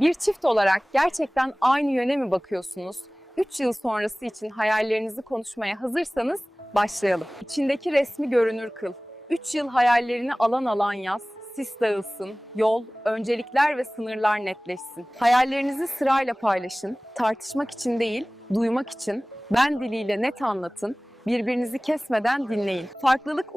Bir çift olarak gerçekten aynı yöne mi bakıyorsunuz? 3 yıl sonrası için hayallerinizi konuşmaya hazırsanız başlayalım. İçindeki resmi görünür kıl. 3 yıl hayallerini alan alan yaz. Sis dağılsın, yol, öncelikler ve sınırlar netleşsin. Hayallerinizi sırayla paylaşın. Tartışmak için değil, duymak için. Ben diliyle net anlatın. Birbirinizi kesmeden dinleyin. Farklılık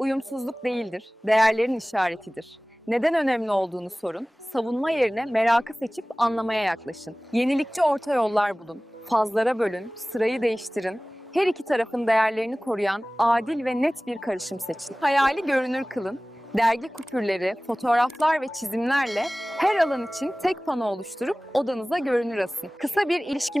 uyumsuzluk değildir, değerlerin işaretidir. Neden önemli olduğunu sorun. Savunma yerine merakı seçip anlamaya yaklaşın. Yenilikçi orta yollar bulun. Fazlara bölün, sırayı değiştirin. Her iki tarafın değerlerini koruyan adil ve net bir karışım seçin. Hayali görünür kılın. Dergi kupürleri, fotoğraflar ve çizimlerle her alan için tek pano oluşturup odanıza görünür asın. Kısa bir ilişki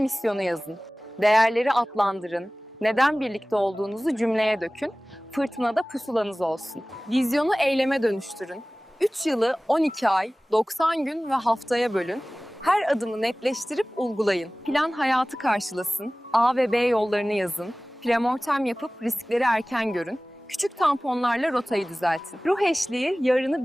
misyonu yazın. Değerleri adlandırın. Neden birlikte olduğunuzu cümleye dökün. Fırtınada pusulanız olsun. Vizyonu eyleme dönüştürün. 3 yılı 12 ay, 90 gün ve haftaya bölün. Her adımı netleştirip uygulayın. Plan hayatı karşılasın. A ve B yollarını yazın. Premortem yapıp riskleri erken görün. Küçük tamponlarla rotayı düzeltin. Ruh eşliği yarını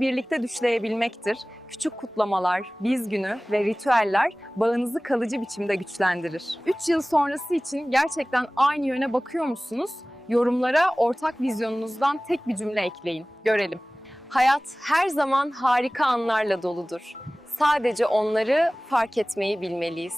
birlikte düşleyebilmektir. Küçük kutlamalar, biz günü ve ritüeller bağınızı kalıcı biçimde güçlendirir. 3 yıl sonrası için gerçekten aynı yöne bakıyor musunuz? Yorumlara ortak vizyonunuzdan tek bir cümle ekleyin. Görelim. Hayat her zaman harika anlarla doludur. Sadece onları fark etmeyi bilmeliyiz.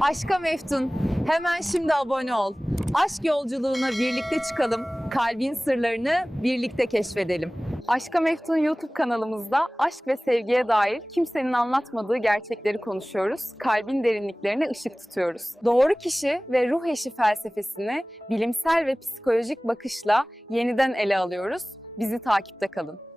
Aşka Meftun, hemen şimdi abone ol. Aşk yolculuğuna birlikte çıkalım. Kalbin sırlarını birlikte keşfedelim. Aşka Meftun YouTube kanalımızda aşk ve sevgiye dair kimsenin anlatmadığı gerçekleri konuşuyoruz. Kalbin derinliklerine ışık tutuyoruz. Doğru kişi ve ruh eşi felsefesini bilimsel ve psikolojik bakışla yeniden ele alıyoruz. Bizi takipte kalın.